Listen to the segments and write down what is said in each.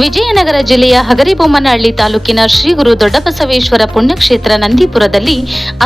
ವಿಜಯನಗರ ಜಿಲ್ಲೆಯ ಹಗರಿಬೊಮ್ಮನಹಳ್ಳಿ ತಾಲೂಕಿನ ಶ್ರೀ ಗುರು ದೊಡ್ಡಬಸವೇಶ್ವರ ಪುಣ್ಯಕ್ಷೇತ್ರ ನಂದಿಪುರದಲ್ಲಿ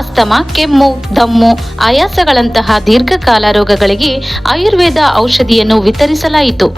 ಅಸ್ತಮ, ಕೆಮ್ಮು ದಮ್ಮು ಆಯಾಸಗಳಂತಹ ದೀರ್ಘಕಾಲ ರೋಗಗಳಿಗೆ ಆಯುರ್ವೇದ ಔಷಧಿಯನ್ನು ವಿತರಿಸಲಾಯಿತು.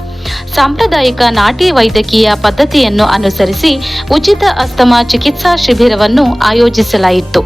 ಸಾಂಪ್ರದಾಯಿಕ ನಾಟಿ ವೈದ್ಯಕೀಯ ಪದ್ಧತಿಯನ್ನು ಅನುಸರಿಸಿ ಉಚಿತ ಅಸ್ತಮ ಚಿಕಿತ್ಸಾ ಶಿಬಿರವನ್ನು ಆಯೋಜಿಸಲಾಯಿತು.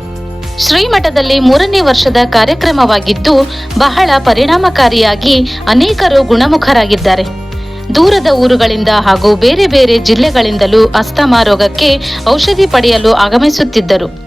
ಶ್ರೀಮಠದಲ್ಲಿ ಮೂರನೇ ವರ್ಷದ ಕಾರ್ಯಕ್ರಮವಾಗಿದ್ದು ಬಹಳ ಪರಿಣಾಮಕಾರಿಯಾಗಿ ಅನೇಕರು ಗುಣಮುಖರಾಗಿದ್ದಾರೆ. ದೂರದ ಊರುಗಳಿಂದ ಹಾಗೂ ಬೇರೆ ಬೇರೆ ಜಿಲ್ಲೆಗಳಿಂದಲೂ ಅಸ್ತಮಾ ರೋಗಕ್ಕೆ ಔಷಧಿ ಪಡೆಯಲು ಆಗಮಿಸುತ್ತಿದ್ದರು.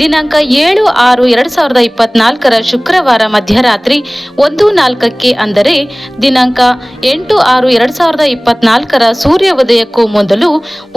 ದಿನಾಂಕ ಏಳು ಆರು ಎರಡು ಸಾವಿರದ ಇಪ್ಪತ್ನಾಲ್ಕರ ಶುಕ್ರವಾರ ಮಧ್ಯರಾತ್ರಿ ಒಂದು ನಾಲ್ಕಕ್ಕೆ ಅಂದರೆ ದಿನಾಂಕ ಎಂಟು ಆರು ಎರಡು ಸಾವಿರದ ಇಪ್ಪತ್ನಾಲ್ಕರ ಸೂರ್ಯ ಉದಯಕ್ಕೂ ಮೊದಲು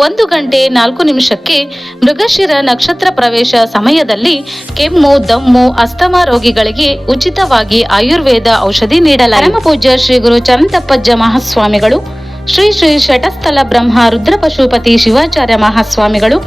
ಒಂದು ಗಂಟೆ ನಾಲ್ಕು ನಿಮಿಷಕ್ಕೆ ಮೃಗಶಿರ ನಕ್ಷತ್ರ ಪ್ರವೇಶ ಸಮಯದಲ್ಲಿ ಕೆಮ್ಮು, ದಮ್ಮು, ಅಸ್ತಮಾ ರೋಗಿಗಳಿಗೆ ಉಚಿತವಾಗಿ ಆಯುರ್ವೇದ ಔಷಧಿ ನೀಡಲಾಗಿದೆ. ಪೂಜ್ಯ ಶ್ರೀ ಗುರು ಚರಂತಪ್ಪಜ್ಜ ಮಹಾಸ್ವಾಮಿಗಳು ಶ್ರೀ ಶ್ರೀ ಶಟಸ್ಥಲ ಬ್ರಹ್ಮ ರುದ್ರಪಶುಪತಿ ಶಿವಾಚಾರ್ಯ ಮಹಾಸ್ವಾಮಿಗಳು.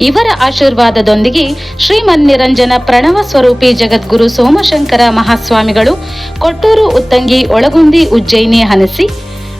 ಇವರ ಆಶೀರ್ವಾದದೊಂದಿಗೆ ಶ್ರೀಮನ್ನಿರಂಜನ ಪ್ರಣವ ಸ್ವರೂಪಿ ಜಗದ್ಗುರು ಸೋಮಶಂಕರ ಮಹಾಸ್ವಾಮಿಗಳು ಕೊಟ್ಟೂರು ಉತ್ತಂಗಿ ಒಳಗುಂದಿ ಉಜ್ಜಯಿನಿ ಹನಸಿ,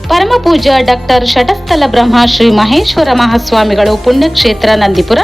ಪರಮ ಪೂಜ್ಯ ಡಾಕ್ಟರ್ ಶಟಸ್ಥಲ ಬ್ರಹ್ಮ ಶ್ರೀ ಮಹೇಶ್ವರ ಮಹಾಸ್ವಾಮಿಗಳು ಪುಣ್ಯಕ್ಷೇತ್ರ ನಂದಿಪುರ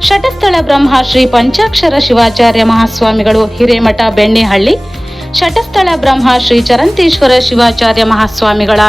ಶಟಸ್ಥಳ ಬ್ರಹ್ಮ ಶ್ರೀ ಪಂಚಾಕ್ಷರ ಶಿವಾಚಾರ್ಯ ಮಹಾಸ್ವಾಮಿಗಳು ಹಿರೇಮಠ ಬೆಣ್ಣೆಹಳ್ಳಿ ಶಟಸ್ಥಳ ಬ್ರಹ್ಮ ಶ್ರೀ ಚರಂತೇಶ್ವರ ಶಿವಾಚಾರ್ಯ ಮಹಾಸ್ವಾಮಿಗಳ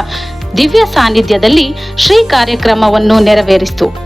ದಿವ್ಯ ಸಾನ್ನಿಧ್ಯದಲ್ಲಿ ಶ್ರೀ ಕಾರ್ಯಕ್ರಮವನ್ನು ನೆರವೇರಿಸಿತು.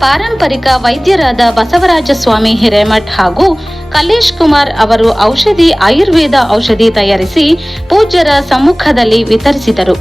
ಪಾರಂಪರಿಕ ವೈದ್ಯರಾದ ಬಸವರಾಜ ಸ್ವಾಮಿ ಹಿರೇಮಠ್ ಹಾಗೂ ಕಲೇಶ್ ಕುಮಾರ್ ಅವರು ಔಷಧಿ ಆಯುರ್ವೇದ ಔಷಧಿ ತಯಾರಿಸಿ ಪೂಜ್ಯರ ಸಮ್ಮುಖದಲ್ಲಿ ವಿತರಿಸಿದರು.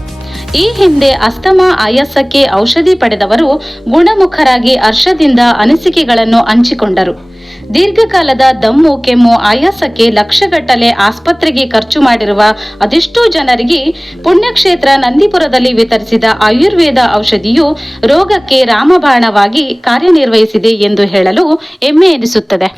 ಈ ಹಿಂದೆ ಅಸ್ತಮಾ ಆಯಾಸಕ್ಕೆ ಔಷಧಿ ಪಡೆದವರು ಗುಣಮುಖರಾಗಿ ಹರ್ಷದಿಂದ ಅನಿಸಿಕೆಗಳನ್ನು ಹಂಚಿಕೊಂಡರು. ದೀರ್ಘಕಾಲದ ದಮ್ಮು, ಕೆಮ್ಮು, ಆಯಾಸಕ್ಕೆ ಲಕ್ಷಗಟ್ಟಲೆ ಆಸ್ಪತ್ರೆಗೆ ಖರ್ಚು ಮಾಡಿರುವ ಅದೆಷ್ಟೋ ಜನರಿಗೆ ಪುಣ್ಯಕ್ಷೇತ್ರ ನಂದಿಪುರದಲ್ಲಿ ವಿತರಿಸಿದ ಆಯುರ್ವೇದ ಔಷಧಿಯು ರೋಗಕ್ಕೆ ರಾಮಬಾಣವಾಗಿ ಕಾರ್ಯನಿರ್ವಹಿಸಿದೆ ಎಂದು ಹೇಳಲು ಹೆಮ್ಮೆ ಎನಿಸುತ್ತದೆ.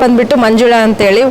ಬಂದ್ಬಿಟ್ಟು ಮಂಜುಳಾ ಅಂತೇಳಿ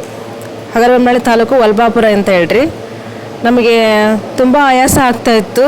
ಹಗರಬೊಮ್ಮನಹಳ್ಳಿ ತಾಲೂಕು ವಲ್ಬಾಪುರ ಅಂತ ಹೇಳ್ರಿ. ನಮಗೆ ತುಂಬ ಆಯಾಸ ಆಗ್ತಾ ಇತ್ತು.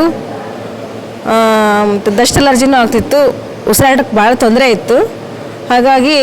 ಡಸ್ಟ್ ಅಲರ್ಜಿನೂ ಆಗ್ತಿತ್ತು. ಉಸಿರಾಟಕ್ಕೆ ಭಾಳ ತೊಂದರೆ ಇತ್ತು. ಹಾಗಾಗಿ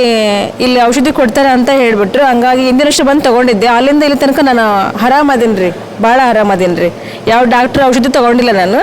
ಇಲ್ಲಿ ಔಷಧಿ ಕೊಡ್ತಾರೆ ಅಂತ ಹೇಳಿಬಿಟ್ರು. ಹಂಗಾಗಿ ಹಿಂದಿನ ವರ್ಷ ಬಂದು ತೊಗೊಂಡಿದ್ದೆ. ಅಲ್ಲಿಂದ ಇಲ್ಲಿ ತನಕ ನಾನು ಆರಾಮದೀನಿ ರೀ ಭಾಳ ಆರಾಮದೀನಿ ರೀ ಯಾವ ಡಾಕ್ಟ್ರ್ ಔಷಧಿ ತೊಗೊಂಡಿಲ್ಲ ನಾನು.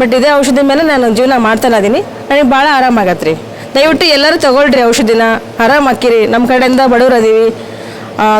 ಬಟ್ ಇದೇ ಔಷಧಿ ಮೇಲೆ ನಾನು ಜೀವನ ಮಾಡ್ತಾನೆ ಅದೀನಿ ನನಗೆ ಭಾಳ ಆರಾಮಾಗತ್ತೆ ರೀ ದಯವಿಟ್ಟು ಎಲ್ಲರೂ ತೊಗೊಳ್ರಿ ಔಷಧಿನ. ಆರಾಮ ಹಾಕಿರಿ ನಮ್ಮ ಕಡೆಯಿಂದ ಬಡವ್ರು ಅದೀವಿ.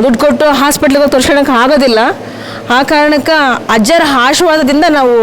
ದುಡ್ಡು ಕೊಟ್ಟು ಹಾಸ್ಪಿಟ್ಲಿಗೆ ತೋರ್ಸ್ಕೊಳಕ್ಕೆ ಆಗೋದಿಲ್ಲ. ಆ ಕಾರಣಕ್ಕೆ ಅಜ್ಜರ ಆಶೀರ್ವಾದದಿಂದ ನಾವು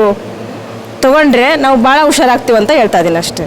ತೊಗೊಂಡ್ರೆ ನಾವು ಭಾಳ ಹುಷಾರಾಗ್ತೀವಿ ಅಂತ ಹೇಳ್ತಾ ಇದ್ದೀನಿ ಅಷ್ಟೇ.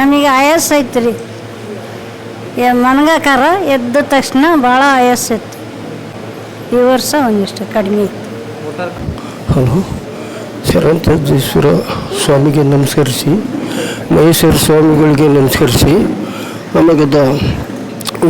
ನಮಗೆ ಆಯಾಸ ಐತೆ ರೀ ಮನಗಾಕಾರ ಎದ್ದ ತಕ್ಷಣ ಭಾಳ ಆಯಾಸ ಇತ್ತು. ಈ ವರ್ಷ ಒಂದಿಷ್ಟು ಕಡಿಮೆ ಇತ್ತು ಹಲೋ ಶರಂತೇಶ್ವರ ಸ್ವಾಮಿಗೆ ನಮಸ್ಕರಿಸಿ, ಮಹೇಶ್ವರ ಸ್ವಾಮಿಗಳಿಗೆ ನಮಸ್ಕರಿಸಿ, ನಮಗದ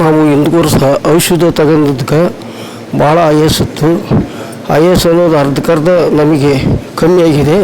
ನಾವು ಎಂಟು ಸಹ ಔಷಧ ತಗೊಂಡದಕ್ಕೆ ಭಾಳ ಆಯಾಸಿತ್ತು ಆಯಾಸ ಅನ್ನೋದು ಅರ್ಧಕ್ಕರ್ಧ ನಮಗೆ ಕಮ್ಮಿ ಆಗಿದೆ.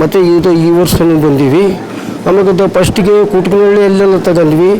ಮತ್ತು ಇದು ಈ ವರ್ಷನೂ ಬಂದೀವಿ. ನಮಗದ ಫಸ್ಟಿಗೆ ಕುಟ್ಕನಹಳ್ಳಿ ಎಲ್ಲೆಲ್ಲ ತಗೊಂಡ್ವಿ.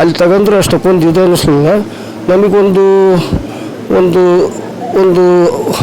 ಅಲ್ಲಿ ತಗೊಂಡ್ರೆ ಅಷ್ಟಕ್ಕೊಂದು ಇದು ಅನ್ನಿಸ್ಲಿಲ್ಲ ನಮಗೊಂದು, ಒಂದು ಒಂದು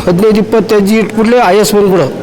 ಹದಿನೈದು, ಇಪ್ಪತ್ತು ಹೆಜ್ಜೆ ಇಟ್ಬಿಡ್ಲೆ ಆಯಾಸ ಬಂದ್ಬಿಡೋದು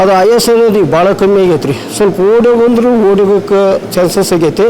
ಅದು ಆಯಾಸ ಅನ್ನೋದು ಈಗ ಭಾಳ ಕಮ್ಮಿ ಆಗೈತೆ ರೀ. ಸ್ವಲ್ಪ ಓಡಿ ಬಂದರೂ ಓಡೋಗಕ್ಕೆ ಚಾನ್ಸಸ್ ಆಗೈತೆ.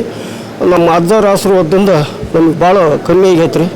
ನಮ್ಮ ಅಜ್ಜರ ಆಶೀರ್ವಾದದಿಂದ ನಮಗೆ ಭಾಳ ಕಮ್ಮಿ ಆಗೈತೆ ರೀ.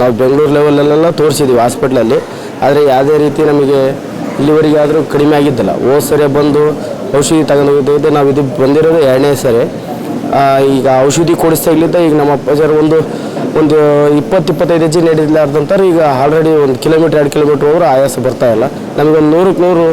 ನಾವು ಬೆಂಗಳೂರು ಲೆವೆಲಲ್ಲೆಲ್ಲ ತೋರಿಸಿದ್ದೀವಿ ಹಾಸ್ಪಿಟ್ಲಲ್ಲಿ ಆದರೆ ಯಾವುದೇ ರೀತಿ ನಮಗೆ ಇಲ್ಲಿವರೆಗೆ ಆದರೂ ಕಡಿಮೆ ಆಗಿದ್ದಿಲ್ಲ. ಓ ಸರಿ ಬಂದು ಔಷಧಿ ತಗೊಂಡು ಹೋಗಿದ್ದೆ. ನಾವು ಇದು ಬಂದಿರೋದು ಎರಡನೇ ಸರಿ. ಈಗ ಔಷಧಿ ಕೊಡಿಸ್ದಾಗ್ಲಿದ್ದ ಈಗ ನಮ್ಮ ಅಪ್ಪಾಜರು ಒಂದು ಒಂದು ಇಪ್ಪತ್ತು, ಇಪ್ಪತ್ತೈದು ಹೆಜ್ಜೆ ನಡೀಲಾರ್ದಂತಾರೆ ಈಗ ಆಲ್ರೆಡಿ ಒಂದು ಕಿಲೋಮೀಟ್ರ್ ಎರಡು ಕಿಲೋಮೀಟ್ರ್ ಹೋದ್ರೆ ಆಯಾಸ ಬರ್ತಾ ಇಲ್ಲ. ನಮಗೊಂದು ನೂರಕ್ಕೆ ನೂರು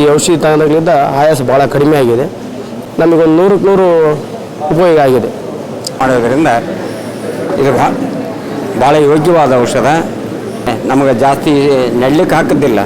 ಈ ಔಷಧಿ ತಗೊಂಡಾಗಲಿದ್ದ ಆಯಾಸ ಭಾಳ ಕಡಿಮೆ ಆಗಿದೆ. ನಮಗೊಂದು ನೂರಕ್ಕೆ ನೂರು ಉಪಯೋಗ ಆಗಿದೆ. ಮಾಡೋದರಿಂದ ಇದು ಭಾಳ ಯೋಗ್ಯವಾದ ಔಷಧ. ನಮಗೆ ಜಾಸ್ತಿ ನೆಡ್ಲಿಕ್ಕೆ ಹಾಕೋದಿಲ್ಲ.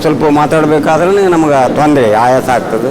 ಸ್ವಲ್ಪ ಮಾತಾಡಬೇಕಾದ್ರೂ ನಮಗೆ ತೊಂದರೆ, ಆಯಾಸ ಆಗ್ತದೆ.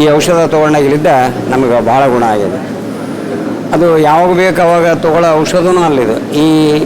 ಈ ಔಷಧ ತೊಗೊಂಡಾಗಲಿದ್ದ ನಮಗೆ ಭಾಳ ಗುಣ ಆಗಿದೆ. ಅದು ಯಾವಾಗ ಬೇಕು ಅವಾಗ ತೊಗೊಳ್ಳೋ ಔಷಧನೂ ಅಲ್ಲಿದು. ಈ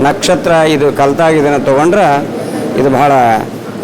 ನಕ್ಷತ್ರ ಇದು ಕಲ್ತಾಗಿ ಇದನ್ನು ತೊಗೊಂಡ್ರೆ ಇದು ಭಾಳ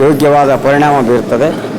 ಯೋಗ್ಯವಾದ ಪರಿಣಾಮ ಬೀರ್ತದೆ.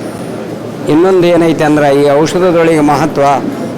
ಇನ್ನೊಂದು ಏನೈತೆ ಅಂದ್ರೆ ಈ ಔಷಧದೊಳಗೆ ಮಹತ್ವ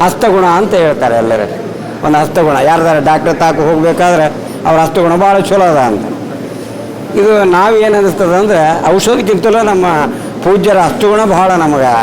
ಹಸ್ತಗುಣ ಅಂತ ಹೇಳ್ತಾರೆ ಎಲ್ಲರೂ. ಒಂದು ಹಸ್ತಗುಣ, ಯಾರ್ದಾರ ಡಾಕ್ಟರ್ ತಾಕು ಹೋಗಬೇಕಾದ್ರೆ ಅವ್ರ ಹಸ್ತಗುಣ ಭಾಳ ಚಲೋ ಅದ ಅಂತ. ಇದು ನಾವೇನು ಅನ್ನಿಸ್ತದೆ ಅಂದರೆ ಔಷಧಕ್ಕಿಂತಲೂ ನಮ್ಮ ಪೂಜ್ಯರ ಹಸ್ತುಗುಣ ಬಹಳ ನಮಗೆ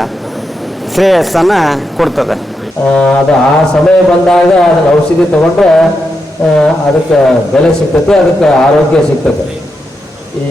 ಶ್ರೇಯಸ್ಸನ್ನು ಕೊಡ್ತದೆ. ಅದು ಆ ಸಮಯ ಬಂದಾಗ ಅದನ್ನು ಔಷಧಿ ತಗೊಂಡ್ರೆ ಅದಕ್ಕೆ ಬೆಲೆ ಸಿಗ್ತದೆ ಅದಕ್ಕೆ ಆರೋಗ್ಯ ಸಿಗ್ತದೆ ಈ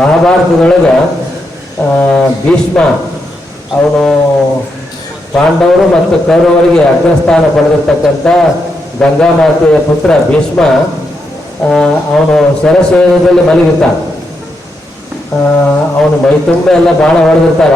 ಮಹಾಭಾರತದೊಳಗೆ ಭೀಷ್ಮ ಅವನು ಪಾಂಡವರು ಮತ್ತು ಕೌರವರಿಗೆ ಅಗ್ರಸ್ಥಾನ ಪಡೆದಿರ್ತಕ್ಕಂಥ ಗಂಗಾಮಾತೆಯ ಪುತ್ರ ಭೀಷ್ಮ ಅವನು ಶರಶೈಲದಲ್ಲಿ ಮಲಗಿರ್ತಾನೆ. ಅವನು ಮೈ ತುಂಬ ಎಲ್ಲ ಬಾಣ ಹೊಡೆದಿರ್ತಾನ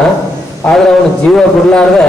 ಆದರೆ ಅವನು ಜೀವ ಬಿಡಲಾರ್ದೆ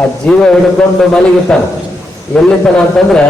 ಆ ಜೀವ ಹಿಡ್ಕೊಂಡು ಮಲಗಿರ್ತಾನೆ. ಎಲ್ಲಿರ್ತಾನ ಅಂತಂದ್ರೆ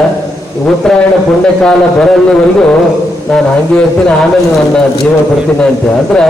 ಉತ್ತರಾಯಣ ಪುಣ್ಯಕಾಲ ಬರಲ್ಲಿವರೆಗೂ ನಾನು ಹಂಗೆ ಇರ್ತೀನಿ, ಆಮೇಲೆ ನನ್ನ ಜೀವ ಬಿಡ್ತೀನಿ ಅಂತ ಅಂದ್ರೆ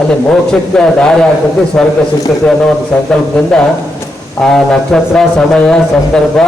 ಅಲ್ಲಿ ಮೋಕ್ಷಕ್ಕೆ ದಾರಿ ಆಗ್ತೈತಿ, ಸ್ವರ್ಗ ಸಿಕ್ಕತಿ ಅನ್ನೋ ಒಂದು ಸಂಕಲ್ಪದಿಂದ ಆ ನಕ್ಷತ್ರ, ಸಮಯ, ಸಂದರ್ಭ,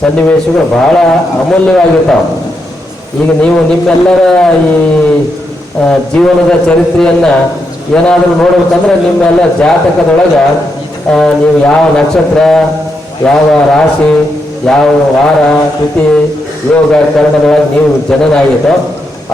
ಸನ್ನಿವೇಶಗಳು ಬಹಳ ಅಮೂಲ್ಯವಾಗಿರ್ತಾವೆ. ಈಗ ನೀವು ನಿಮ್ಮೆಲ್ಲರ ಈ ಜೀವನದ ಚರಿತ್ರೆಯನ್ನ ಏನಾದರೂ ನೋಡ್ಬೇಕಂದ್ರೆ ನಿಮ್ಮೆಲ್ಲ ಜಾತಕದೊಳಗೆ ನೀವು ಯಾವ ನಕ್ಷತ್ರ, ಯಾವ ರಾಶಿ, ಯಾವ ವಾರ ಕೃತಿ ಯೋಗ ಕರ್ಮದೊಳಗೆ ನೀವು ಜನನಾಗಿದ್ದೋ,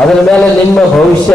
ಅದರ ಮೇಲೆ ನಿಮ್ಮ ಭವಿಷ್ಯ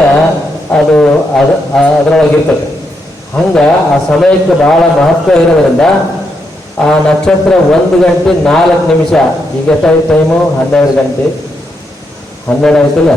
ಅದು, ಅದ ಅದರೊಳಗಿರ್ತದೆ. ಹಂಗೆ ಆ ಸಮಯಕ್ಕೆ ಬಹಳ ಮಹತ್ವ ಇರೋದ್ರಿಂದ ಆ ನಕ್ಷತ್ರ ಒಂದು ಗಂಟೆ ನಾಲ್ಕು ನಿಮಿಷ, ಈಗ ಟೈಮು ಹನ್ನೆರಡು ಗಂಟೆ. ಹನ್ನೆರಡು ಆಯ್ತಿಲ್ಲ?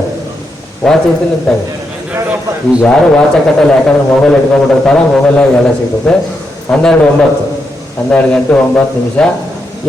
ವಾಚ್ ಐತಿಲ್ಲ ಈಗ ಯಾರು ವಾಚ್ ಕಟ್ಟಲ್ಲ ಯಾಕಂದ್ರೆ ಮೊಬೈಲ್ ಇಟ್ಕೊಂಡ್ಬಿಟ್ಟಿರ್ತಾರ ಮೊಬೈಲಾಗ ಎಲ್ಲ ಸಿಗ್ತದೆ. ಹನ್ನೆರಡು ಒಂಬತ್ತು. ಹನ್ನೆರಡು ಗಂಟೆ ಒಂಬತ್ತು ನಿಮಿಷ.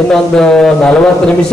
ಇನ್ನೊಂದು ನಲವತ್ತು ನಿಮಿಷ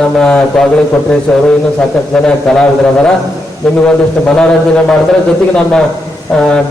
ನಮ್ಮ ಕೊಗಳಿ ಕೊಟ್ರೇಶ್ ಅವರು ಇನ್ನೂ ಸಾಕಷ್ಟು ಜನ ಕಲಾವಿದರದಾರ ನಿಮಗೆ ಒಂದಿಷ್ಟು ಮನೋರಂಜನೆ ಮಾಡ್ತಾರೆ. ಜೊತೆಗೆ ನಮ್ಮ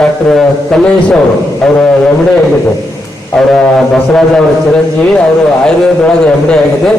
ಡಾಕ್ಟರ್ ಕಲ್ಲೇಶ್ ಅವರು, ಅವರ ಎಂ ಡಿ ಆಗಿದೆ. ಅವರ ಬಸವರಾಜ್ ಅವರ ಚಿರಂಜೀವಿ, ಅವರು ಆಯುರ್ವೇದದೊಳಗೆ ಎಂ ಡಿ ಆಗಿದೆ.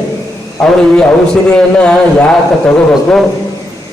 ಅವರು ಈ ಔಷಧಿಯನ್ನ ಯಾಕೆ ತಗೋಬೇಕು?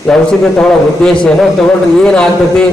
ಈ ಔಷಧಿ ತಗೊಳ್ಳೋ ಉದ್ದೇಶ ಏನು? ತಗೊಂಡ್ರೆ ಏನು ಆಗ್ತೈತಿ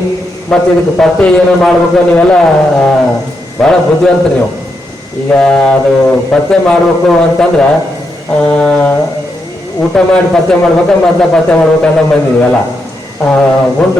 ಮತ್ತು ಇದಕ್ಕೆ ಪತ್ತೆ ಏನು ಮಾಡ್ಬೇಕು? ನೀವೆಲ್ಲ ಭಾಳ ಬುದ್ಧಿವಂತ ನೀವು. ಈಗ ಅದು ಪತ್ತೆ ಮಾಡಬೇಕು ಅಂತಂದ್ರೆ ಊಟ ಮಾಡಿ ಪತ್ತೆ ಮಾಡ್ಬೇಕು, ಮೊದಲ ಪತ್ತೆ ಮಾಡ್ಬೇಕು ಅನ್ನೋ ಮಂದಿ ನೀವೆಲ್ಲ.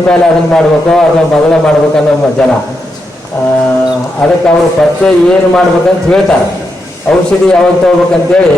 ಮೇಲೆ ಅದನ್ನ ಮಾಡ್ಬೇಕು, ಅಥವಾ ಮೊದಲ ಮಾಡ್ಬೇಕು ಅನ್ನೋ ಜನ. ಅದಕ್ಕೆ ಅವರು ಪತ್ತೆ ಏನು ಮಾಡ್ಬೇಕಂತ ಹೇಳ್ತಾರೆ. ಔಷಧಿ ಯಾವಾಗ ತಗೋಬೇಕಂತೇಳಿ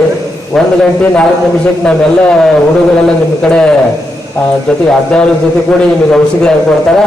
ಒಂದು ಗಂಟೆ, ನಾಲ್ಕು ನಿಮಿಷಕ್ಕೆ ನಾವೆಲ್ಲ ಹುಡುಗರೆಲ್ಲ ನಿಮ್ಮ ಕಡೆ ಜೊತೆ ಅರ್ಧವ್ರ ಜೊತೆ ಕೂಡಿ ನಿಮಗೆ ಔಷಧಿ ಕೊಡ್ತಾರೆ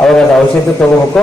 ಅವಾಗ ಅದು ಔಷಧಿ ತಗೋಬೇಕು.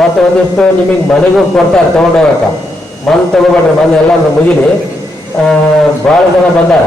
ಮತ್ತು ಒಂದಿಷ್ಟು ನಿಮಗೆ ಮನೆಗೂ ಕೊಡ್ತಾರೆ ತೊಗೊಂಡು ಹೋಗಕ್ಕೆ ಮನ್ ತಗೋಬೇಡ್ರಿ, ಮನೆ ಎಲ್ಲ ಮುಗಿಲಿ. ಭಾಳ ಜನ ಬಂದಾರ.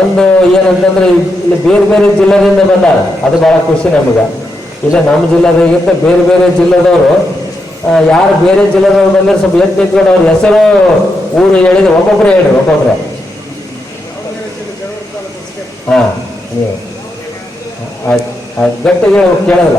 ಒಂದು ಏನಂತಂದ್ರೆ, ಇಲ್ಲಿ ಬೇರೆ ಬೇರೆ ಜಿಲ್ಲೆದಿಂದ ಬಂದಾರ. ಅದು ಭಾಳ ಖುಷಿ ನಮಗೆ. ಇಲ್ಲ, ನಮ್ಮ ಜಿಲ್ಲೆದಾಗಿಂತ ಬೇರೆ ಬೇರೆ ಜಿಲ್ಲೆದವರು ಯಾರು ಬೇರೆ ಜಿಲ್ಲೆದವ್ರು ಬಂದ್ರೆ ಸ್ವಲ್ಪ ಎತ್ತಿ ಅವ್ರ ಹೆಸರು ಊರು ಹೇಳಿದ್ರೆ ಒಬ್ಬೊಬ್ಬರೇ ಹೇಳ್ರಿ ಒಬ್ಬೊಬ್ಬರೇ ಹಾಂ ನೀವು ಆಯ್ತು ಗಟ್ಟಿಗೆ ಕೇಳೋಲ್ಲ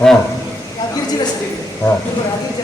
ಹಾಂ. ಹಾಂ.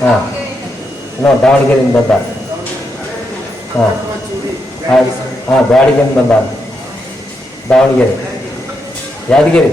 ಹಾಂ. ನೋ ದಾವಣಗೆರೆಯಿಂದ ಬಂದ. ಹಾಂ. ಹಾಂ ಬಾಡಿಗೆಯಿಂದ ಬಂದ. ದಾವಣಗೆರೆ. ಯಾದಗಿರಿ?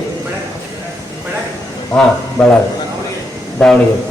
ಹಾಂ, ಬಳ್ಳಾರಿ. ದಾವಣಗೆರೆ.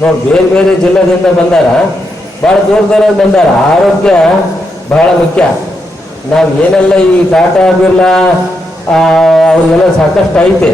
ನೋಡಿ ಬೇರೆ ಬೇರೆ ಜಿಲ್ಲೆದಿಂದ ಬಂದಾರ? ಭಾಳ ದೂರ ದೂರ ಬಂದಾರ? ಆರೋಗ್ಯ ಬಹಳ ಮುಖ್ಯ. ನಾವು ಏನೆಲ್ಲ ಈ ಟಾಟಾ ಬಿರ್ಲಾ ಆ, ಅವ್ರಿಗೆಲ್ಲ ಸಾಕಷ್ಟು ಐತೆ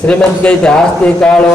ಶ್ರೀಮಂತಿಕೆ ಐತೆ ಆಸ್ತಿ ಕಾಳು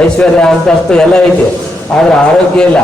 ಐಶ್ವರ್ಯ ಅಂತಸ್ತು ಎಲ್ಲ ಐತೆ ಆದ್ರೆ ಆರೋಗ್ಯ ಇಲ್ಲ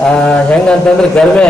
ಆ, ಹೆಂಗಂತಂದ್ರೆ ಗರ್ಮೆ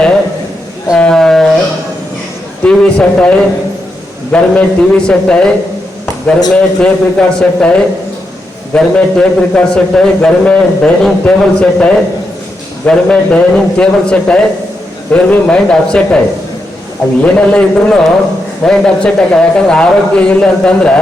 टी वी सेट है घर में टीवी सेट है घर में टेप रिकॉर्ड सेट है घर में टेप रिकॉर्ड सेट है घर में डाइनिंग टेबल सेट है घर में डाइनिंग टेबल सेट है फिर भी माइंड अपसेट है ಅವು ಏನೆಲ್ಲ ಇದ್ರೂ ಮೈಂಡ್ ಅಪ್ಸೆಟ್ ಆಗ ಯಾಕಂದ್ರೆ ಆರೋಗ್ಯ ಇಲ್ಲ ಅಂತಂದ್ರೆ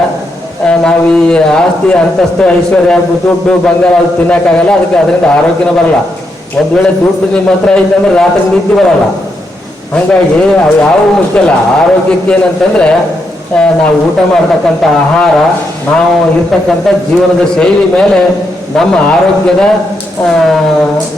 ನಾವು ಈ ಆಸ್ತಿ, ಅಂತಸ್ತು, ಐಶ್ವರ್ಯ, ದುಡ್ಡು, ಬಂಗಾರ ಅದು ತಿನ್ನಕ್ಕಾಗಲ್ಲ, ಅದಕ್ಕೆ ಅದರಿಂದ ಆರೋಗ್ಯನ ಬರಲ್ಲ. ಒಂದ್ ವೇಳೆ ದುಡ್ಡು ನಿಮ್ಮ ಹತ್ರ ಐತಂದ್ರೆ ರಾತ್ರಿ ನಿದ್ದೆ ಬರಲ್ಲ. ಹಂಗಾಗಿ ಅವು ಯಾವ ಮುಖ್ಯ ಅಲ್ಲ. ಆರೋಗ್ಯಕ್ಕೆ ಏನಂತಂದ್ರೆ ನಾವು ಊಟ ಮಾಡ್ತಕ್ಕಂಥ ಆಹಾರ, ನಾವು ಇರ್ತಕ್ಕಂಥ ಜೀವನದ ಶೈಲಿ ಮೇಲೆ ನಮ್ಮ ಆರೋಗ್ಯದ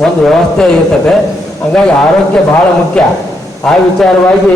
ಒಂದು ವ್ಯವಸ್ಥೆ ಇರ್ತದೆ. ಹಂಗಾಗಿ ಆರೋಗ್ಯ ಬಹಳ ಮುಖ್ಯ. ಆ ವಿಚಾರವಾಗಿ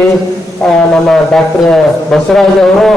ನಮ್ಮ ಡಾಕ್ಟರ್ ಬಸವರಾಜ್ ಅವರು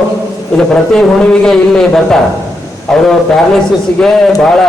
ಇಲ್ಲಿ ಪ್ರತಿ ಹುಣ್ಣಿಮೆಗೆ ಇಲ್ಲಿ ಬರ್ತಾರೆ. ಅವರು ಪ್ಯಾರಾಲಿಸಿಸ್ಗೆ ಭಾಳ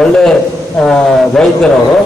ಒಳ್ಳೆ ವೈದ್ಯರು ವೈದ್ಯರವರು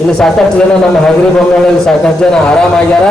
ಇಲ್ಲಿ ಸಾಕಷ್ಟು ಜನ ನಮ್ಮ ಹಗರಿ ಬೊಮ್ಮಗಳಲ್ಲಿ ಸಾಕಷ್ಟು ಜನ ಆರಾಮಾಗ್ಯಾರ.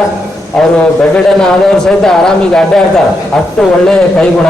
ಅವರು ಬೆಡ್ಡನ್ ಆದವರು ಸಹಿತ ಆರಾಮಿಗೆ ಅಡ್ಡಾಡ್ತಾರೆ ಅಷ್ಟು ಒಳ್ಳೆ ಕೈಗುಣ.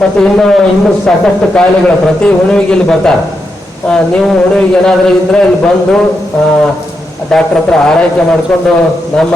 ಮತ್ತು ಇನ್ನು, ಇನ್ನೂ ಸಾಕಷ್ಟು ಕಾಯಿಲೆಗಳು ಪ್ರತಿ ಹುಣ್ಣಿಮೆಗೆ ಇಲ್ಲಿ ಬರ್ತಾರೆ. ನೀವು ಹುಣ್ಣಿಮೆಗೆ ಏನಾದರೂ ಇದ್ರೆ ಇಲ್ಲಿ ಬಂದು ಡಾಕ್ಟ್ರ್ ಹತ್ರ ಆರೈಕೆ ಮಾಡಿಕೊಂಡು ನಮ್ಮ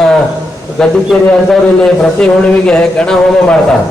ಗದ್ದಿಕೇರಿ ಅಂತವ್ರು ಇಲ್ಲಿ ಪ್ರತಿ ಹುಣ್ಣಿಮೆಗೆ ಗಣ ಹೋಮ ಮಾಡ್ತಾರೆ.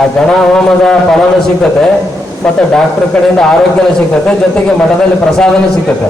ಆ ಗಣ ಹೋಮದ ಫಲನೂ ಸಿಗ್ತತೆ ಮತ್ತು ಡಾಕ್ಟರ್ ಕಡೆಯಿಂದ ಆರೋಗ್ಯನೂ ಸಿಗ್ತತೆ ಜೊತೆಗೆ ಮಠದಲ್ಲಿ ಪ್ರಸಾದನೂ ಸಿಗ್ತತೆ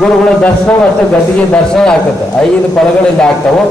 ಗುರುಗಳ ದರ್ಶನ ಮತ್ತು ಗದ್ದಿಗೆ ದರ್ಶನ ಆಗ್ತದೆ ಐದು ಫಲಗಳು ಇಲ್ಲಿ ಆಗ್ತಾವೆ.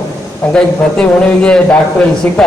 ಹಂಗಾಗಿ ಪ್ರತಿ ಹುಣ್ಣಿಮೆಗೆ ಡಾಕ್ಟರ್ ಇಲ್ಲಿ ಸಿಕ್ಕ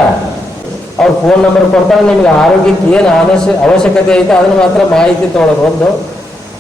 ಅವ್ರು ಫೋನ್ ನಂಬರ್ ಕೊಡ್ತಾರೆ, ನಿಮಗೆ ಆರೋಗ್ಯಕ್ಕೆ ಏನು ಅವಶ್ಯ ಅವಶ್ಯಕತೆ ಐತೆ ಅದನ್ನು ಮಾತ್ರ ಮಾಹಿತಿ ತೊಗೊಳೋದು ಒಂದು.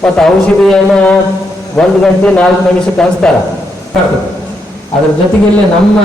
ಮತ್ತು ಔಷಧಿಯನ್ನು ಒಂದು ಗಂಟೆ ನಾಲ್ಕು ನಿಮಿಷಕ್ಕೆ ಹಂಚ್ತಾರ. ಅದ್ರ ಜೊತೆಗೆ ನಮ್ಮ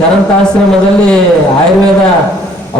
ಚರಂತಾಶ್ರಮದಲ್ಲಿ ಆಯುರ್ವೇದ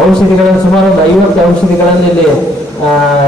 ಔಷಧಿಗಳನ್ನು ಸುಮಾರು ಒಂದು ಐವತ್ತು ಔಷಧಿಗಳನ್ನು ಇಲ್ಲಿ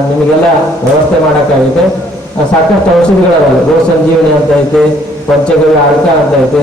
ನಿಮಗೆಲ್ಲ ವ್ಯವಸ್ಥೆ ಮಾಡೋಕ್ಕಾಗುತ್ತೆ ಸಾಕಷ್ಟು ಔಷಧಿಗಳ ಗೋ ಸಂಜೀವನಿ ಅಂತ ಐತೆ, ಪಂಚಗವ್ಯ ಅಳ್ಕ ಅಂತ ಐತೆ.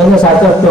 ಅಂದ್ರೆ ಸಾಕಷ್ಟು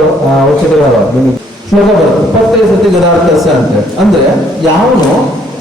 ಔಷಧಿಗಳು ಔಷಧಿಗಳವ ನಿಮಗೆ. ಶ್ಲೋಕ ಬರುತ್ತೆ ಇಪ್ಪತ್ತೈದು ಸತಿ ಗದಾರ್ಥಸ ಅಂತೇಳಿ ಅಂದ್ರೆ ಯಾವನು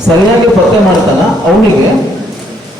ಸರಿಯಾಗಿ ಪತ್ತೆ ಮಾಡ್ತಾನ ಅವನಿಗೆ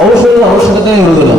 ಔಷಧದ ಅವಶ್ಯಕತೆ ಇರುವುದಿಲ್ಲ.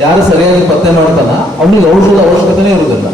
ಯಾರು ಸರಿಯಾಗಿ ಪತ್ತೆ ಮಾಡ್ತಾನ ಅವನಿಗೆ ಔಷಧ ಅವಶ್ಯಕತೆನೇ ಇರುವುದಿಲ್ಲ.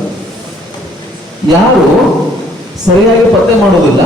ಯಾರು ಸರಿಯಾಗಿ ಪತ್ತೆ ಮಾಡೋದಿಲ್ಲ,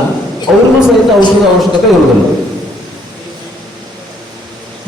ಅವ್ರಿಗೂ ಸಹಿತ ಔಷಧ ಅವಶ್ಯಕತೆ ಇರುವುದಿಲ್ಲ.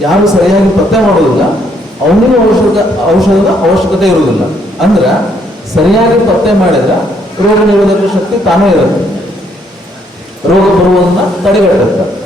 ಯಾರು ಸರಿಯಾಗಿ ಪತ್ತೆ ಮಾಡೋದಿಲ್ಲ, ಅವನಿಗೂ ಔಷಧ, ಔಷಧದ ಅವಶ್ಯಕತೆ ಇರುವುದಿಲ್ಲ. ಅಂದ್ರೆ, ಸರಿಯಾಗಿ ಪತ್ತೆ ಮಾಡಿದ್ರೆ ರೋಗ ನಿರೋಧಕ ಶಕ್ತಿ ತಾನೇ ಇರುತ್ತೆ. ರೋಗ ಬರುವುದನ್ನ ತಡೆಗಟ್ಟುತ್ತೆ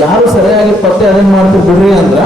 ಯಾರು ಸರಿಯಾಗಿ ಪತ್ತೆ ಅದನ್ನ ಮಾಡ್ತೀವಿ ಅಂದ್ರೆ,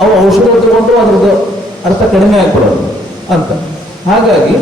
ಅವು ಔಷಧ ತಗೊಂಡು ಅದ್ರದ್ದು ಅರ್ಥ ಕಡಿಮೆ ಆಗ್ಬಿಡೋದು ಅಂತ. ಹಾಗಾಗಿ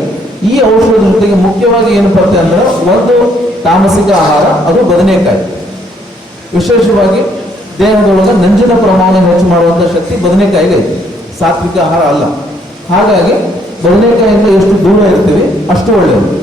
ಈ ಔಷಧದ ಜೊತೆಗೆ ಮುಖ್ಯವಾಗಿ ಏನು ಬರುತ್ತೆ ಅಂದ್ರೆ ಒಂದು ತಾಮಸಿಕ ಆಹಾರ, ಅದು ಬದನೆಕಾಯಿ. ವಿಶೇಷವಾಗಿ ದೇಹದೊಳಗೆ ನಂಜಿನ ಪ್ರಮಾಣ ಹೆಚ್ಚು ಮಾಡುವಂಥ ಶಕ್ತಿ ಬದನೆಕಾಯಿಗೆ ಐತೆ. ಸಾತ್ವಿಕ ಆಹಾರ ಅಲ್ಲ. ಹಾಗಾಗಿ ಬದನೆಕಾಯಿಯಿಂದ ಎಷ್ಟು ದೂರ ಇರ್ತೀವಿ ಅಷ್ಟು ಒಳ್ಳೆಯದು.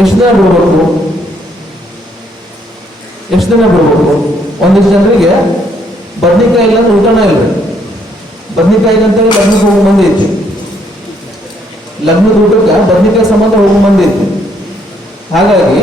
ಎಷ್ಟು ದಿನ ಬಿಡಬೇಕು? ಎಷ್ಟು ದಿನ ಬಿಡಬೇಕು? ಒಂದಿಷ್ಟು ಜನರಿಗೆ ಬದನೆಕಾಯಿ ಇಲ್ಲ ಅಂದ್ರೆ ಊಟನೇ ಇಲ್ಲ ಬದ್ನಿಕಾಯಿ ಅಂತೇಳಿ ಲಗ್ನಕ್ಕೆ ಹೋಗೋ ಮಂದಿ ಐತಿ ಲಗ್ನದ ಊಟಕ್ಕೆ ಬದ್ನಿಕಾಯಿ ಸಂಬಂಧ ಹೋಗೋ ಮಂದಿ ಐತಿ ಹಾಗಾಗಿ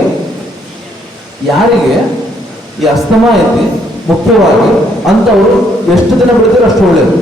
ಯಾರಿಗೆ ಈ ಅಸ್ತಮ ಐತಿ, ಮುಖ್ಯವಾಗಿ ಅಂಥವ್ರು ಎಷ್ಟು ದಿನ ಬಿಡ್ತಾರೆ ಅಷ್ಟು ಒಳ್ಳೆಯದು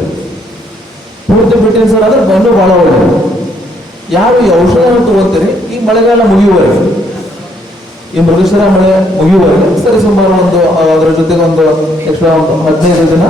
ಪೂರ್ತಿ ಬಿಟ್ಟಿನ ಸರ್ ಆದ್ರೆ ಬಂದು ಬಹಳ ಒಳ್ಳೆಯದು ಯಾರು ಈ ಔಷಧವನ್ನು ತಗೋತೀರಿ ಈ ಮಳೆಗಾಲ ಮುಗಿಯುವವರೆಗೆ. ಈ ಮೃಗಶಿರ ಮಳೆ ಮುಗಿಯುವವರೆಗೆ. ಸರಿ, ಸುಮಾರು ಒಂದು, ಅದರ ಜೊತೆಗೆ ಒಂದು ಎಕ್ಸ್ಟ್ರಾ ಒಂದು ಹದಿನೈದು ದಿನ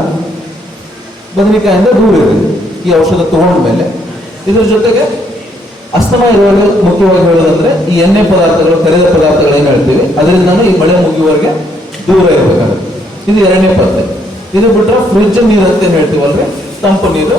ಬದನೆಕಾಯಿಂದ ದೂರ ಇರಲಿ. ಈ ಔಷಧ ತಗೊಂಡ ಮೇಲೆ. ಇದ್ರ ಜೊತೆಗೆ ಅಸ್ತಮ ಇರುವಾಗ ಮುಖ್ಯವಾಗಿ ಹೇಳೋದಂದ್ರೆ ಈ ಎಣ್ಣೆ ಪದಾರ್ಥಗಳು, ಕರೆದ ಪದಾರ್ಥಗಳು ಏನು ಹೇಳ್ತೀವಿ? ಅದರಿಂದ ಈ ಮಳೆ ಮುಗಿಯುವವರೆಗೆ ದೂರ ಇರಬೇಕಾಗುತ್ತೆ. ಇದು ಎರಡನೇ ಪದ್ಧತಿ ಇದು ಬಿಟ್ರೆ ಫ್ರಿಜ್ ನೀರು ಅಂತ ಹೇಳ್ತೀವಿ ಹೇಳ್ತೀವಲ್ರಿ? ತಂಪು ನೀರು.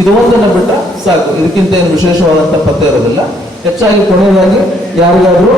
ಇದು ಒಂದನ್ನು ಬಿಟ್ಟ ಸಾಕು. ಇದಕ್ಕಿಂತ ಏನು ವಿಶೇಷವಾದಂಥ ಪತ್ತೆ ಇರೋದಿಲ್ಲ. ಹೆಚ್ಚಾಗಿ ಕೊನೆಯದಾಗಿ ಯಾರಿಗಾದರೂ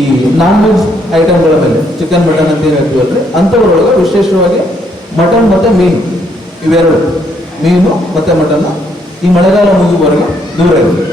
ಈ ನಾನ್ ವೆಜ್ ಐಟಮ್ಗಳ ಮೇಲೆ ಚಿಕನ್ ಮಟನ್ ಅಂತ ಹೇಳ್ತೀವಲ್ರಿ? ಅಂಥವ್ರೊಳಗೆ ವಿಶೇಷವಾಗಿ ಮಟನ್ ಮತ್ತು ಮೀನು ಇವೆರಡು. ಮೀನು ಮತ್ತೆ ಮಟನ್ ಈ ಮಳೆಗಾಲ ಮುಗಿಯುವವರೆಗೆ ದೂರ ಇದೆ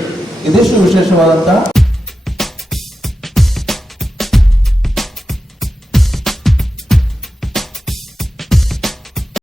ಇದಿಷ್ಟು ವಿಶೇಷವಾದಂತಹ